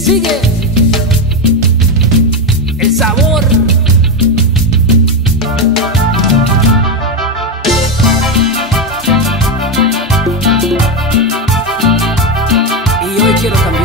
sigue, sigue. El sabor. Y hoy quiero cambiar.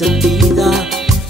encendida.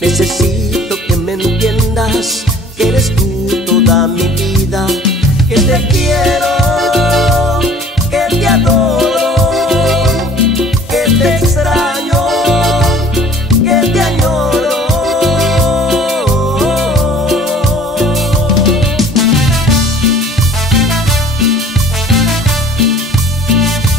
Necesito que me entiendas, que eres tú toda mi vida, que te quiero.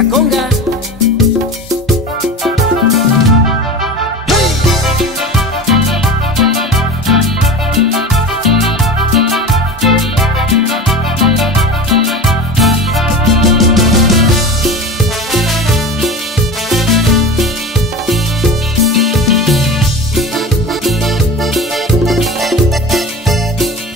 nuestra conga.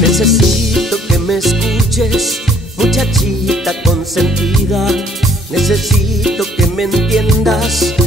Necesito necesito que me entiendas.